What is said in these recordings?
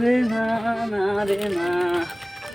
রে না না রে না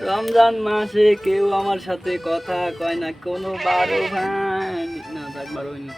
রমজান মাসে কেউ আমার সাথে কথা কয় না কোনো বারো ভাই না থাক বারো হয়নি।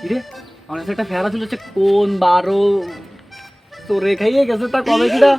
কিরে আমার কাছে একটা ফেরা ছিল কোন বারো? তোরে খাইয়ে গেছে তা কবে কিটা?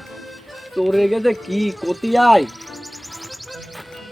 তোরে গেছে কি কতি আয়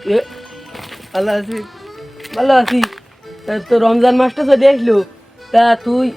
এ, ভালো আছি ভালো আছি তো রমজান মাসটা চলে আসলো। তা তুই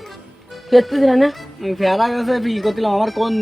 খেতে না? গেছে করছিলাম আমার কোন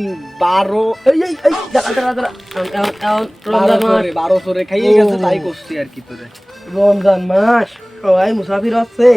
বারো এই এই এই বারো তোরে খাইয়ে গেছে তাই করছি আর কি তোরে। রমজান মাস সবাই মুসাফির হচ্ছে।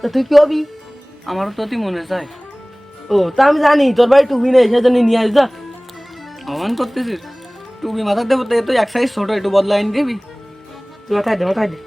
তা তুই কি হবি? আমারও তো মনে চায় ও তা আমি জানি তোর বাড়ি টুবি নেই সেজন্য নিয়ে আসি যা। অমান করতেছিস? টুপি মাথার দেবো তো তো এক সাইজ ছোট একটু বদলাই দিবি। তুই মাথায় দে মাথায় দে।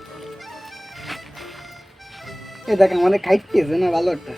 এ দেখ আমাদের খাইতেছে না ভালো একটা।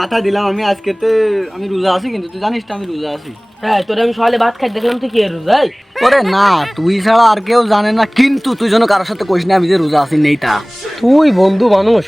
মাথা দিলাম আমি আজকে তো আমি রোজা আছি কিন্তু তুই জানিস তো আমি রোজা আছি। হ্যাঁ তোর আমি সকালে ভাত খাই দেখলাম তুই কি রোজাই ওরে না তুই ছাড়া আর কেউ জানে না কিন্তু তুই যেন কারোর সাথে কইস না আমি যে রোজা আছি নেই তা তুই বন্ধু মানুষ।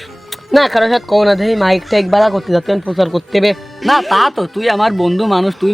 না কারোর সাথে কও না দেই মাইক টাইক বাড়া করতে যাচ্ছেন প্রচার করতে হবে না তা তো তুই আমার বন্ধু মানুষ তুই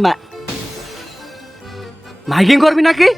মাইকিং করবি নাকি?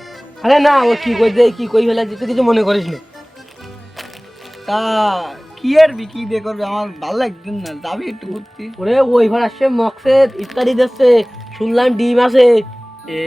আরে না ও কি কই দে কি কই ফেলা তুই কিছু মনে করিস না। তা কি আর বি কি দিয়ে করবে? আমার ভালো লাগছে না যাবি একটু ঘুরতে? ওরে ওই ঘর আসছে মক্সেদ ইত্যাদি দিচ্ছে শুনলাম ডিম আছে। এ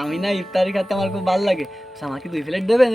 আমি না ইফতারি খেতে আমার খুব ভালো লাগে। আচ্ছা, আমাকে দুই প্লেট দেবে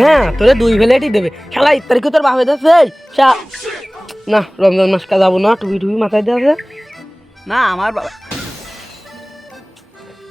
না? তোরে দুই প্লেটই দেবে। খেলা ইত্যাদি কি তোর ভাবে দিচ্ছে না রমজান মাস কা যাব না টুপি টুপি মাথায় দিয়ে না আমার বাবা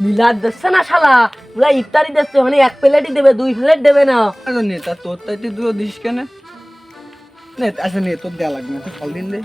মিলাদ দিচ্ছে না শালা। ওরা ইফতারি দিচ্ছে মানে এক প্লেটই দেবে দুই প্লেট দেবে না। আচ্ছা তা তোর তাই তুই দুটো দিস কেন? নে আচ্ছা নে তোর দেওয়া লাগবে না তুই ফল দিন দে।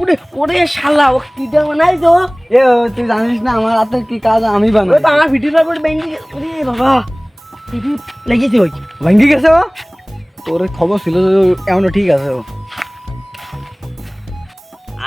ওরে ওরে শালা ও কি দেবো নাই তো। এ তুই জানিস না আমার হাতে কি কাজ আমি বানাই। তো আমার ভিডিওর উপর বেঞ্জি ওরে বাবা ভিডিও লেগেছে ওই। ভাঙ্গি গেছে ও? তোর খবর ছিল এমন ঠিক আছে ও।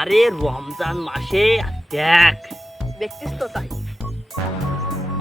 আরে রমজান মাসে দেখ। দেখছিস তো তাই।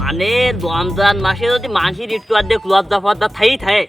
মানে রমজান মাসে যদি মানুষের একটু অর্ধেক লজ্জা ফজ্জা থাই থাকে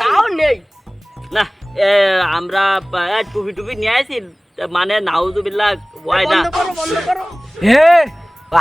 তাও নেই। না আমরা টুপি টুপি নিয়ে আসি মানে নাউজুবিল্লাহ হয় না করো বন্ধ করো। এ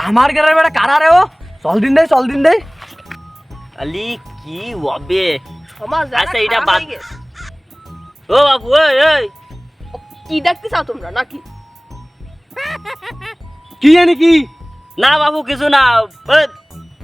আমার গ্রামের বেটা কারা রে ও? চল দিন দে চল দিন দে আলি কি হবে? সমাজ আচ্ছা এটা বাদ। ও বাবু ওই ওই কি দেখতে চাও তোমরা নাকি? কি জানি কি? না বাবু কিছু না।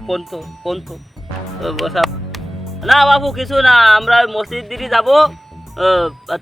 ফোন তো ফোন তো না বাবু কিছু না। আমরা মসজিদ দিদি যাব। ও,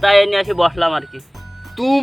তাই নিয়ে আসি বসলাম আর কি। তুম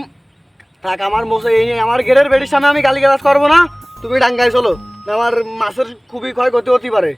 থাক আমার মশা এই নিয়ে আমার গেরের বেড়ির সামনে আমি গালি গালাজ করব না। তুমি ডাঙ্গায় চলো। আমার মাছের খুবই ক্ষয়ক্ষতি হতে পারে।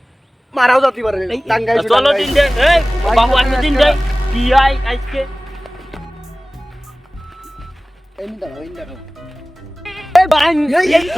মারাও যেতে পারে। ডাঙ্গায় চলো দিন দে। এই, বাবু আসলে দিন দে। কি আই আজকে?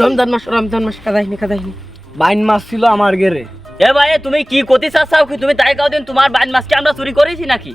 রমজান মাস রমজান মাস কাদাইনি কাদাইনি। বাইন মাছ ছিল আমার গেরে এ ভাই তুমি কি করতে চাচ্ছাও কি? তুমি তাই কাও তোমার বাইন মাছকে আমরা চুরি করেছি নাকি?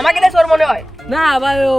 আমাকে দেশ ওর মনে হয়। না ভাই ও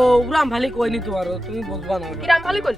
ভালি কইনি তোমার তুমি বুঝবা না কিরাম ভালি কই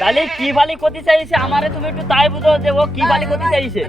তাহলে কি ভালি করতে চাইছে? আমারে তুমি একটু তাই বুঝো যে ও কি ভালি করতে চাইছে।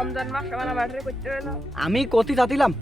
রমজান মাস করতে আমি কতি চাতিলাম।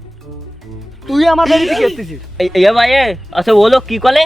তুই আমার এ ভাই আচ্ছা ও লোক কি কলে?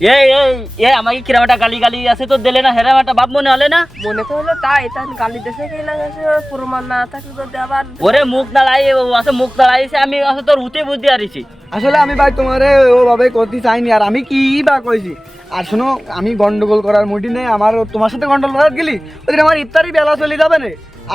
এ এ এ আমাকে কিরম একটা গালি গালি আছে তো দিলে না হেরাম একটা বাপ মনে হলে না? মনে তো হলো তাই তার গালি দেশে গেলে গেছে প্রমাণ না থাকলে তো আবার। ওরে মুখ দাঁড়াই আছে মুখ দাঁড়াইছে আমি আছে তোর উঠে বুদ্ধি আরিছি আসলে আমি ভাই তোমারে ওভাবে করতে চাইনি আর আমি কি বা কইছি? আর শোনো আমি গন্ডগোল করার মুডি নেই আমার তোমার সাথে গন্ডগোল করার গেলি ওদিন আমার ইফতারি বেলা চলে যাবে না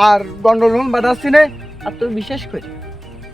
আর গন্ডগোল বাঁধাচ্ছি না। আর তুই বিশেষ করে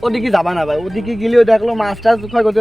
ওদিকে যাবা না ভাই ওদিকে গেলেও দেখল মাছটা ক্ষয় করতে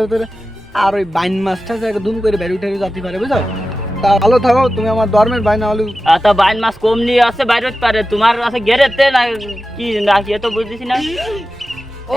আর ওই বাইন মাছটা যে একদম করে বেরু টেরু যাতে পারে বুঝছ তা ভালো থাকো তুমি আমার ধর্মের বাইনা হলে আর তা বাইন মাছ কম নিয়ে আছে বাইরে পারে। তোমার আছে গেরেতে না কি না কি তো বুঝতেছি না।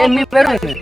এমনি বেরোয় না।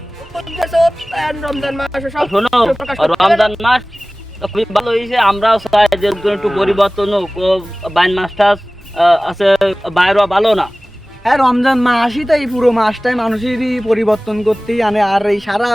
রমজান মাস শোনো রমজান মাস খুবই ভালো হয়েছে আমরাও চাই যে একটু পরিবর্তন হোক। বাইন মাছটা আছে বাইরে ভালো না। হ্যাঁ রমজান মাসই তো এই পুরো মাসটাই মানুষেরই পরিবর্তন করতেই আনে আর এই সারা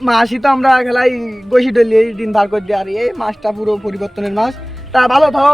মাসই তো আমরা খেলাই গসি ডলি এই দিন বার করে আর এই মাসটা পুরো পরিবর্তনের মাস তা ভালো থাও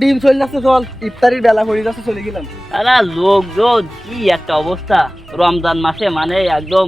ডিম চলে যাচ্ছে চল। ইফতারির বেলা হয়ে যাচ্ছে চলে গেলাম। আরে লোকজন কি একটা অবস্থা। রমজান মাসে মানে একদম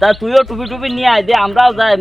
তা- তুইও টুপি টুপি নিয়ে আয় দে আমরাও যাই।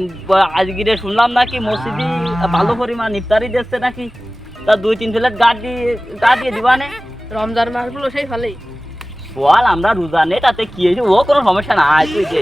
আজগিরে শুনলাম নাকি মসজিদে ভালো পরিমাণ ইফতারি দিচ্ছে নাকি? তা দুই তিন প্লেট গাছ দিয়ে গা দিয়ে দিবানে রমজান মাসগুলো সেই ভালোই। বল আমরা রোজা নেই তাতে কি হয়েছে? ও কোনো সমস্যা না আয় তুই দে